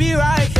be right